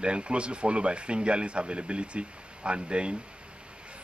then closely followed by fingerlings availability, and then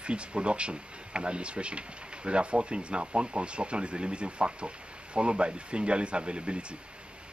feeds production and administration. There are four things now. Pond construction is the limiting factor, followed by the fingerlings availability,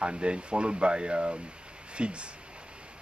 and then followed by um, feeds,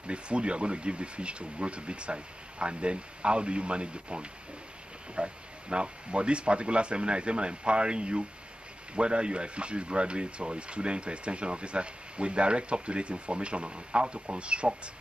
the food you are going to give the fish to grow to big size, and then how do you manage the pond, right? Now, but this particular seminar is empowering you, whether you are a fisheries graduate or a student or extension officer, with direct up-to-date information on how to construct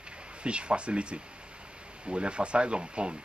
fish facility. We'll emphasize on pond,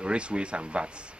raceways and vats.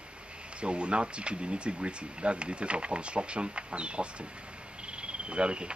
So we'll now teach you the nitty gritty. That's the details of construction and costing. Is that okay?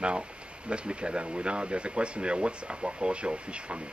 Now, let's make it down. We now there's a question here: What's aquaculture or fish farming?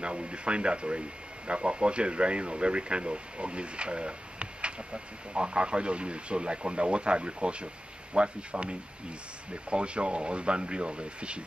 Now we defined that already. Aquaculture is rearing of every kind of organism, uh, aquaculture organism. So like underwater agriculture. While fish farming is the culture or husbandry of uh, fishes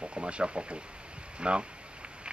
for commercial purpose. Now,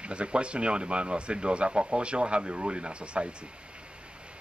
there's a question here on the manual. Said, does aquaculture have a role in our society?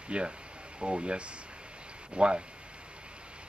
Yeah. Oh yes. Why?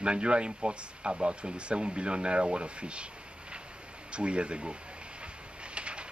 Nigeria imports about 27 billion naira worth of fish two years ago.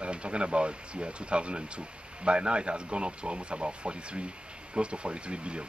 I'm talking about year 2002. By now it has gone up to almost about 43, close to 43 billion.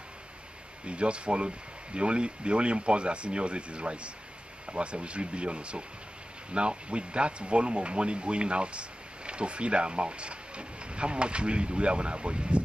It just followed the only the only imports that seniors it is rice, about 73 billion or so. Now with that volume of money going out to feed our mouths. how much really do we have on our budget?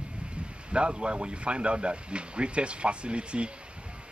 That's why when you find out that the greatest facility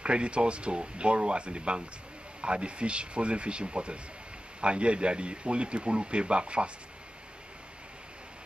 creditors to borrowers in the banks are the fish, frozen fish importers. And yet they are the only people who pay back fast.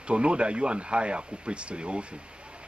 To know that you and I are culprits to the whole thing,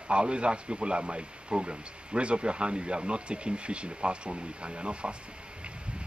I always ask people at my programs, raise up your hand if you have not taken fish in the past one week and you are not fasting.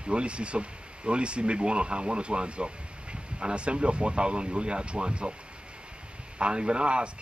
You only see some, you only see maybe one hand, one or two hands up. An assembly of 4,000, you only have two hands up. And if I now ask,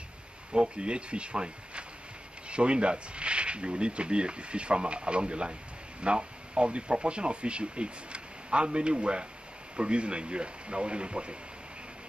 okay, you ate fish, fine showing that you need to be a, fish farmer along the line. Now, of the proportion of fish you ate, how many were produced in Nigeria that wasn't imported?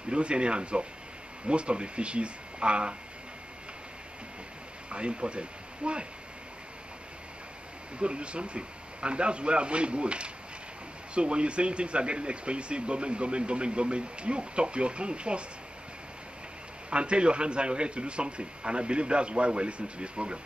You don't see any hands up. Most of the fishes are are imported. Why? You've got to do something. And that's where our money goes. So when you're saying things are getting expensive, government, government, government, government, you talk your tongue first and tell your hands and your head to do something. And I believe that's why we're listening to this program.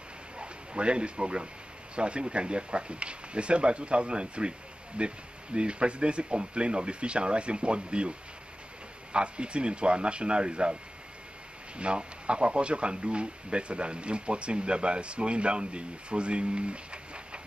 We're hearing this program. So I think we can get cracking. They said by 2003, the, the presidency complained of the fish and rice import bill as eating into our national reserve. Now, aquaculture can do better than importing by slowing down the frozen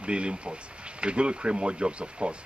bill imports. We're going to create more jobs, of course.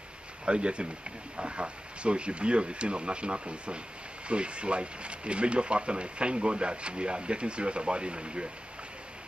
Are you getting me? Uh -huh. So it should be of a thing of national concern. So it's like a major factor, and I thank God that we are getting serious about it in Nigeria.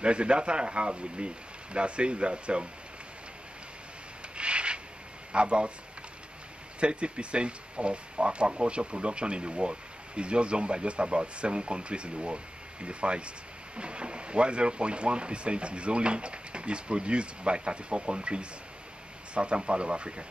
There's a data I have with me that says that um, about 30% of aquaculture production in the world is just done by just about seven countries in the world, in the Far East. While 0.1% is only is produced by 34 countries, southern part of Africa.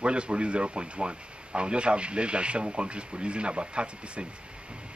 We're just producing 0.1 and we just have less than seven countries producing about 30%.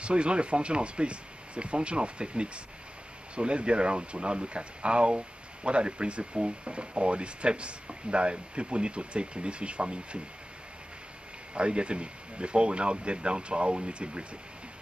So it's not a function of space, it's a function of techniques. So let's get around to now look at how, what are the principles or the steps that people need to take in this fish farming thing. Are you getting me? Before we now get down to our nitty gritty.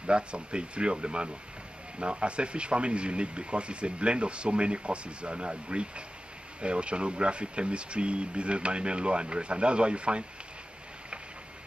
That's on page three of the manual. Now, I say fish farming is unique because it's a blend of so many courses, you know, Greek, uh, oceanography, chemistry, business management, law, and the rest. And that's why you find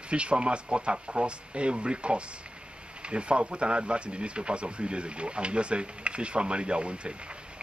fish farmers cut across every course. In fact, we put an advert in the newspapers a few days ago and we just said fish farm manager wanted.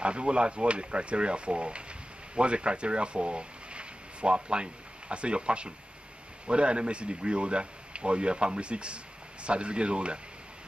And people asked what's the criteria for what's the criteria for for applying. I say your passion. Whether an MSc degree holder or you're a primary six certificate holder,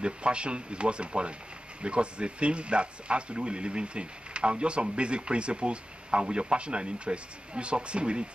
the passion is what's important. Because it's a thing that has to do with a living thing. And just some basic principles and with your passion and interest, you succeed with it.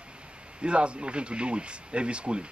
This has nothing to do with heavy schooling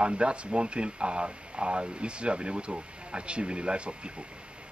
and that's one thing our, our institute have been able to achieve in the lives of people.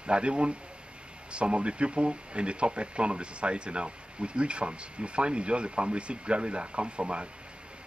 That even some of the people in the top echelon of the society now, with huge farms, you find it's just the primary six graduates that come from our,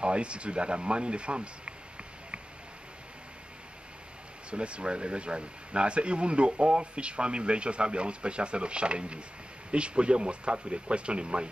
our institute that are manning the farms. So let's let's write it. Now I say even though all fish farming ventures have their own special set of challenges, each project must start with a question in mind.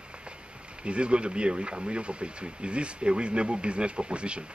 Is this going to be a, I'm reading for page three, is this a reasonable business proposition?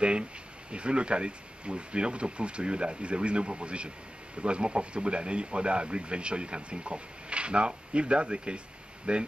then if you look at it, we've been able to prove to you that it's a reasonable proposition because it's more profitable than any other agri venture you can think of. Now, if that's the case, then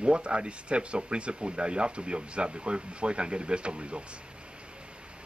what are the steps or principles that you have to be observed before, before you can get the best of results?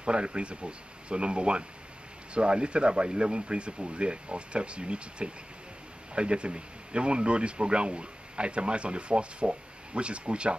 What are the principles? So number one, so I listed about 11 principles there or steps you need to take. Are you getting me? Even though this program will itemize on the first four, which is crucial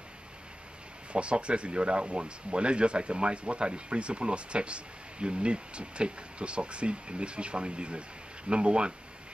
for success in the other ones. But let's just itemize what are the principles or steps you need to take to succeed in this fish farming business. Number one,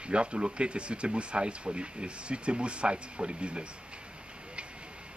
you have to locate a suitable site for the a suitable site for the business.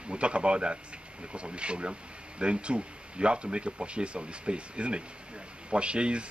We'll talk about that in the course of this program. Then two, you have to make a purchase of the space, isn't it? Yes. Purchase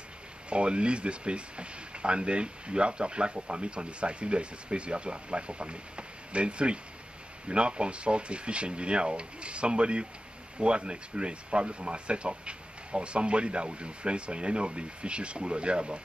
or lease the space, and then you have to apply for permit on the site. If there is a space, you have to apply for permit. Then three, you now consult a fish engineer or somebody who has an experience, probably from our setup, or somebody that would influence on any of the fishery school or thereabout,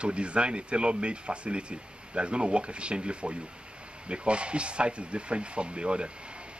to design a tailor-made facility that's going to work efficiently for you. Because each site is different from the other.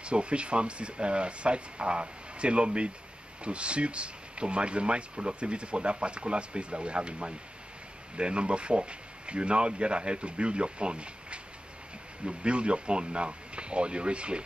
So fish farms uh, sites are tailor-made to suit, to maximize productivity for that particular space that we have in mind. Then number four, you now get ahead to build your pond. You build your pond now, or the raceway.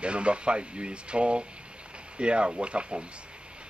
Then number five, you install air water pumps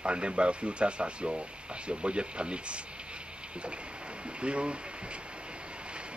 and then biofilters as your as your budget permits. Build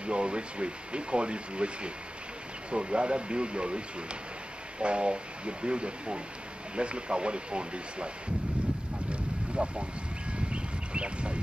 your raceway. We call it raceway. So either build your raceway or you build a pond. Let's look at what a pond is like. And then these are ponds on that side.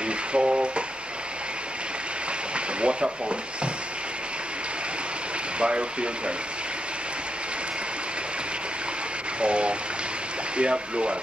Install water pumps biofilters or air blowers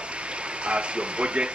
as your budget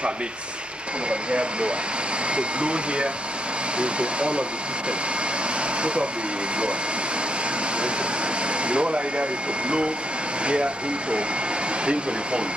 permits kind of an air blower to blow here into all of the systems, both of the blowers. The whole idea is to blow air into, into the pond.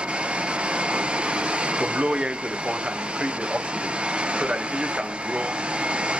To blow air into the pond and increase the oxygen so that the fishes can grow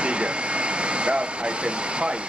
bigger. That's item 5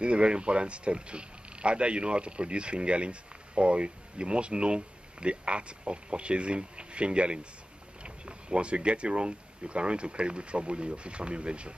This is a very important step too. Either you know how to produce fingerlings or you must know the art of purchasing fingerlings. Once you get it wrong, you can run into incredible trouble in your fish farming venture.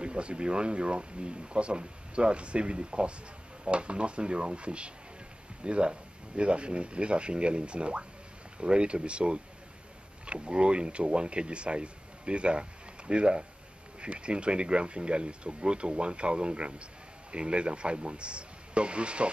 Because you'll be running the wrong, the, because of, so as to save you the cost of nothing the wrong fish. These are, these are, these are fingerlings now, ready to be sold, to grow into one kg size. These are, these are 15, 20 gram fingerlings to grow to 1,000 grams in less than five months. Your broodstock.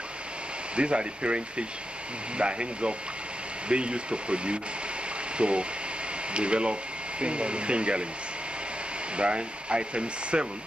These are the parent fish mm -hmm. that ends up being used to produce, to develop fingerlings. fingerlings. Then item seven,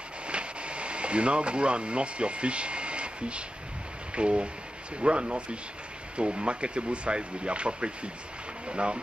you now grow and nurse your fish, fish to grow and nurse fish to marketable size with the appropriate feeds. Now,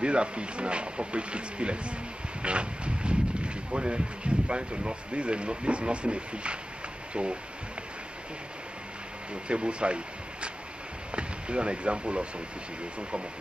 these are feeds now, appropriate feeds pellets. Now, when you're trying to nurse, this is, a, this is nursing a fish to your table side. This is an example of some fishes. They soon come up.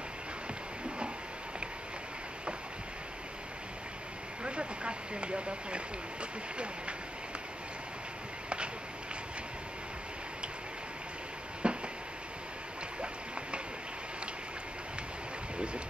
I tried to catch the other time too. But it's still Is it?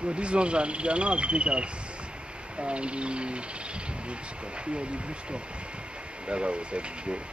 Well, these ones are they are not as big as um, the broodstock. Yeah, the broodstock. That's why we said.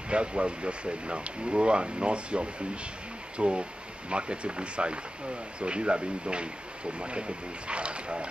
That's why we just said now. Grow and nurse your fish to marketable size. Right. So these are being done to marketable size. Uh,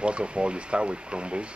first of all, you start with crumbles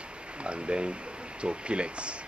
and then to pellets.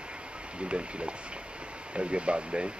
Give them pellets. Let's get back then.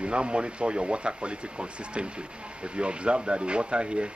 You now monitor your water quality consistently. If you observe that the water here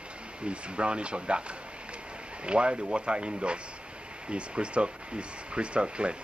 is brownish or dark, while the water indoors is crystal is crystal clear.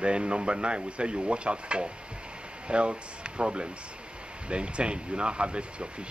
Then number nine, we say you watch out for health problems. Then ten, you now harvest your fish.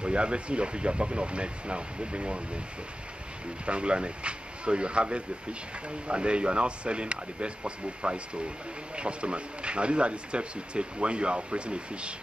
When you're harvesting your fish, you're talking of nets now. They bring one net, so the triangular net. So you harvest the fish, and then you are now selling at the best possible price to customers. Now these are the steps you take when you are operating a fish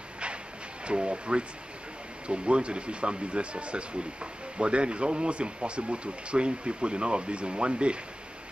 to operate to go into the fish farm business successfully. But then it's almost impossible to train people in all of this in one day.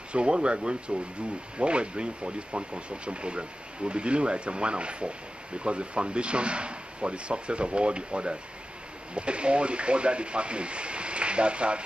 So what we are going to do, what we're doing for this pond construction program, we'll be dealing with item one and four because the foundation for the success of all the others. All the other departments that are